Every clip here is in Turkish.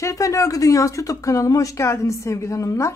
Şerifen Örgü Dünyası YouTube kanalıma hoş geldiniz sevgili hanımlar.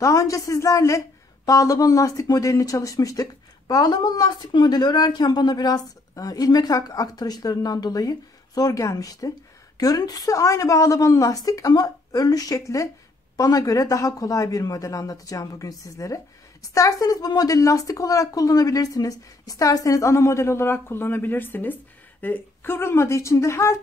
Daha önce sizlerle bağlamalı lastik modelini çalışmıştık. Bağlamalı lastik modeli örerken bana biraz e, ilmek aktarışlarından dolayı zor gelmişti. Görüntüsü aynı bağlamalı lastik ama örülüş şekli bana göre daha kolay bir model anlatacağım bugün sizlere. İsterseniz bu modeli lastik olarak kullanabilirsiniz. İsterseniz ana model olarak kullanabilirsiniz. E, kıvrılmadığı için de her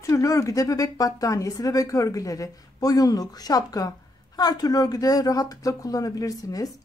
türlü örgüde bebek battaniyesi, bebek örgüleri, boyunluk, şapka her türlü örgüde rahatlıkla kullanabilirsiniz.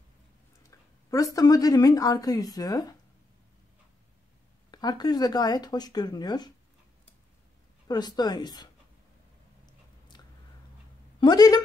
Burası da modelimin arka yüzü. Arka yüzü de gayet hoş görünüyor. Burası da ön yüzü. Modelim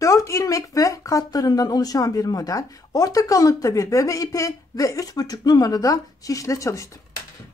4 ilmek ve katlarından oluşan bir model. Orta kalınlıkta bir bebe ipi ve 3,5 numarada şişle çalıştım.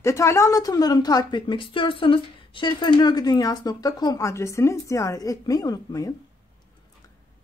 Detaylı anlatımlarımı takip etmek istiyorsanız şerifenörgüdünyası.com adresini ziyaret etmeyi unutmayın.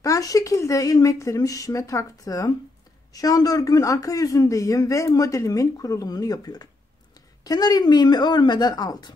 Ben şekilde ilmeklerimi şişime taktım. Şu anda örgümün arka yüzündeyim ve modelimin kurulumunu yapıyorum. Kenar ilmeğimi örmeden aldım.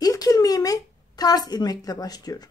İlk ilmeğimi ters ilmekle başlıyorum.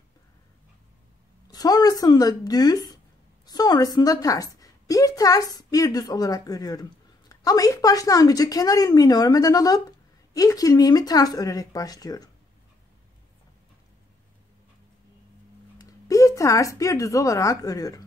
Sonrasında düz, sonrasında ters. Bir ters, bir düz olarak örüyorum. Ama ilk başlangıcı kenar ilmeğini örmeden alıp ilk ilmeğimi ters örerek başlıyorum. Bir ters bir düz olarak örüyorum.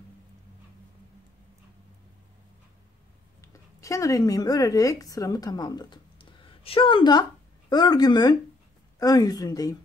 Kenar ilmeğimi örerek sıramı tamamladım. Şu anda örgümün ön yüzündeyim.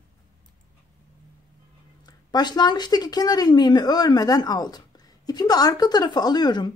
Başlangıçtaki kenar ilmeğimi örmeden aldım. İpimi arka tarafa alıyorum.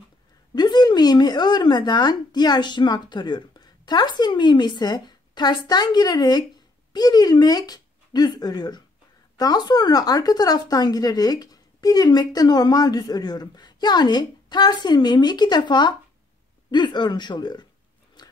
Düz ilmeğimi örmeden diğer şişime aktarıyorum. Ters ilmeğimi ise tersten girerek bir ilmek düz örüyorum. Daha sonra arka taraftan girerek bir ilmekte normal düz örüyorum. Yani ters ilmeğimi iki defa düz örmüş oluyorum.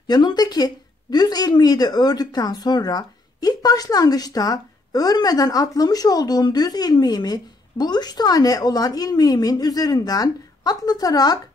Yanındaki düz ilmeği de ördükten sonra ilk başlangıçta örmeden atlamış olduğum düz ilmeğimi bu üç tane olan ilmeğimin üzerinden atlatarak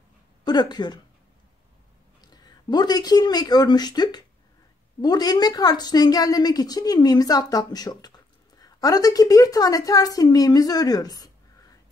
bırakıyorum. Burada iki ilmek örmüştük. Burada ilmek artışını engellemek için ilmeğimizi atlatmış olduk. Aradaki bir tane ters ilmeğimizi örüyoruz.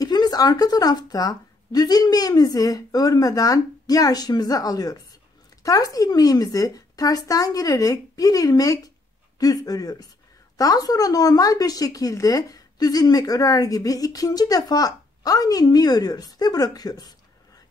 İpimiz arka tarafta düz ilmeğimizi örmeden diğer işimize alıyoruz. Ters ilmeğimizi tersten girerek bir ilmek düz örüyoruz. Daha sonra normal bir şekilde düz ilmek örer gibi ikinci defa aynı ilmeği örüyoruz ve bırakıyoruz.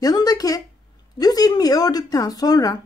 Yanındaki düz ilmeği ördükten sonra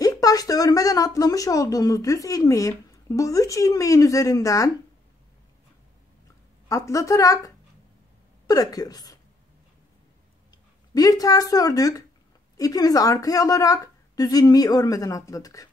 ilk başta örmeden atlamış olduğumuz düz ilmeği bu üç ilmeğin üzerinden atlatarak bırakıyoruz. Bir ters ördük. ipimizi arkaya alarak düz ilmeği örmeden atladık.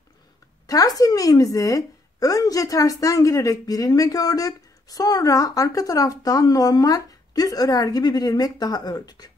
Ters ilmeğimizi önce tersten girerek bir ilmek ördük. Sonra arka taraftan normal düz örer gibi bir ilmek daha ördük.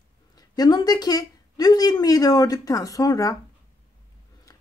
Yanındaki düz ilmeği de ördükten sonra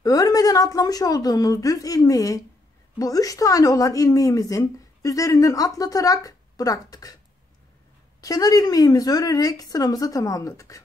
örmeden atlamış olduğumuz düz ilmeği bu üç tane olan ilmeğimizin üzerinden atlatarak bıraktık. Kenar ilmeğimizi örerek sıramızı tamamladık.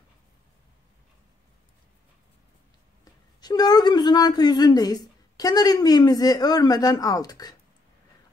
Şimdi örgümüzün arka yüzündeyiz. Kenar ilmeğimizi örmeden aldık.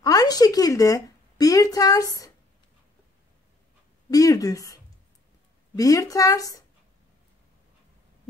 Aynı şekilde bir ters, bir düz, bir ters,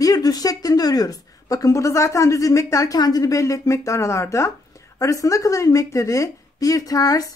bir düz şeklinde örüyoruz. Bakın burada zaten düz ilmekler kendini belli etmekte aralarda. Arasında kalan ilmekleri bir ters,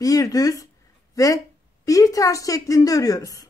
bir düz ve bir ters şeklinde örüyoruz.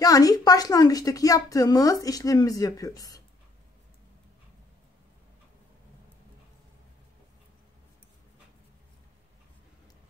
Yani ilk başlangıçtaki yaptığımız işlemimizi yapıyoruz.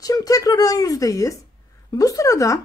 Şimdi tekrar ön yüzdeyiz. Bu sırada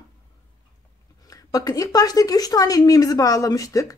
bakın ilk baştaki 3 tane ilmeğimizi bağlamıştık.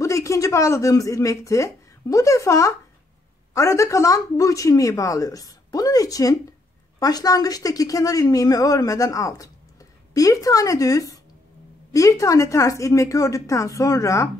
Bu da ikinci bağladığımız ilmekti. Bu defa arada kalan bu 3 ilmeği bağlıyoruz. Bunun için başlangıçtaki kenar ilmeğimi örmeden aldım. Bir tane düz, bir tane ters ilmek ördükten sonra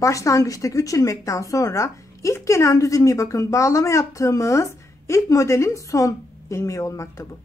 başlangıçtaki 3 ilmekten sonra ilk gelen düz ilmeği bakın bağlama yaptığımız ilk modelin son ilmeği olmakta bu.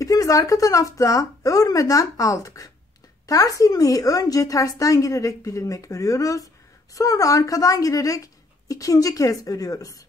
İpimiz arka tarafta örmeden aldık. Ters ilmeği önce tersten girerek bir ilmek örüyoruz. Sonra arkadan girerek ikinci kez örüyoruz.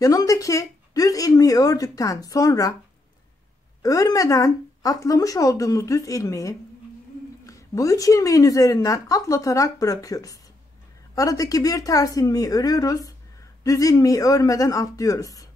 Yanındaki düz ilmeği ördükten sonra örmeden atlamış olduğumuz düz ilmeği bu üç ilmeğin üzerinden atlatarak bırakıyoruz. Aradaki bir ters ilmeği örüyoruz. Düz ilmeği örmeden atlıyoruz.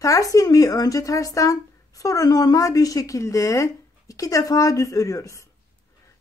Ters ilmeği önce tersten sonra normal bir şekilde iki defa düz örüyoruz.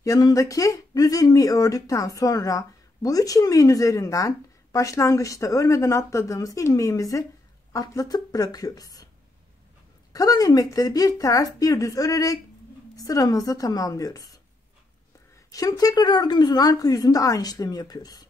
Yanındaki düz ilmeği ördükten sonra bu üç ilmeğin üzerinden başlangıçta örmeden atladığımız ilmeğimizi atlatıp bırakıyoruz. Kalan ilmekleri bir ters bir düz örerek sıramızı tamamlıyoruz. Şimdi tekrar örgümüzün arka yüzünde aynı işlemi yapıyoruz.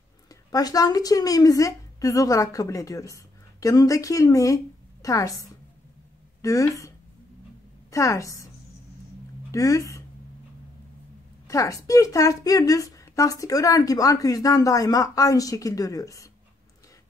Başlangıç ilmeğimizi düz olarak kabul ediyoruz. Yanındaki ilmeği ters, düz, ters, düz, ters. Bir ters bir düz lastik örer gibi arka yüzden daima aynı şekilde örüyoruz.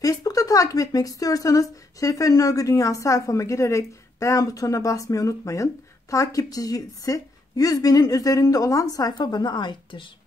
Facebook'ta takip etmek istiyorsanız Şerife'nin Örgü Dünya sayfama girerek beğen butonuna basmayı unutmayın. Takipçisi 100 binin üzerinde olan sayfa bana aittir.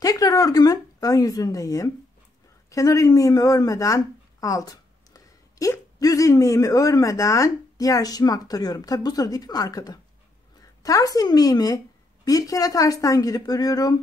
Tekrar örgümün ön yüzündeyim. Kenar ilmeğimi örmeden aldım. İlk düz ilmeğimi örmeden diğer şimi aktarıyorum. Tabi bu sırada ipim arkada. Ters ilmeğimi bir kere tersten girip örüyorum.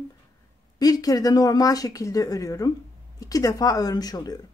Bir kere de normal şekilde örüyorum. İki defa örmüş oluyorum.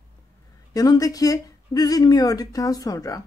Yanındaki düz ilmeği ördükten sonra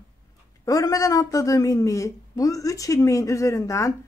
örmeden atladığım ilmeği bu üç ilmeğin üzerinden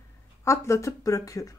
atlatıp bırakıyorum.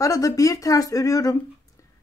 Arada bir ters örüyorum.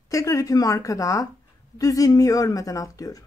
Tekrar ipim arkada. Düz ilmeği örmeden atlıyorum.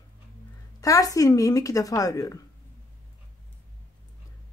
Ters ilmeğimi iki defa örüyorum.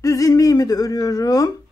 Düz ilmeğimi de örüyorum.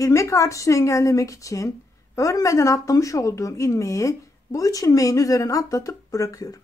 İlmek artışını engellemek için örmeden atlamış olduğum ilmeği bu üç ilmeğin üzerine atlatıp bırakıyorum.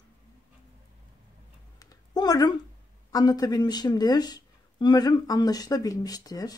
Umarım anlatabilmişimdir. Umarım anlaşılabilmiştir.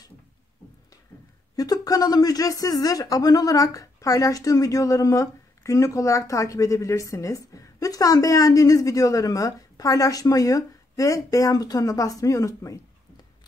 YouTube kanalım ücretsizdir. Abone olarak paylaştığım videolarımı günlük olarak takip edebilirsiniz. Lütfen beğendiğiniz videolarımı paylaşmayı ve beğen butonuna basmayı unutmayın.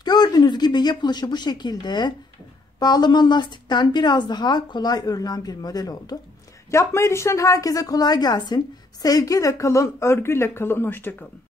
Gördüğünüz gibi yapılışı bu şekilde bağlamalı lastikten biraz daha kolay örülen bir model oldu. Yapmayı düşünen herkese kolay gelsin. Sevgiyle kalın, örgüyle kalın, hoşçakalın.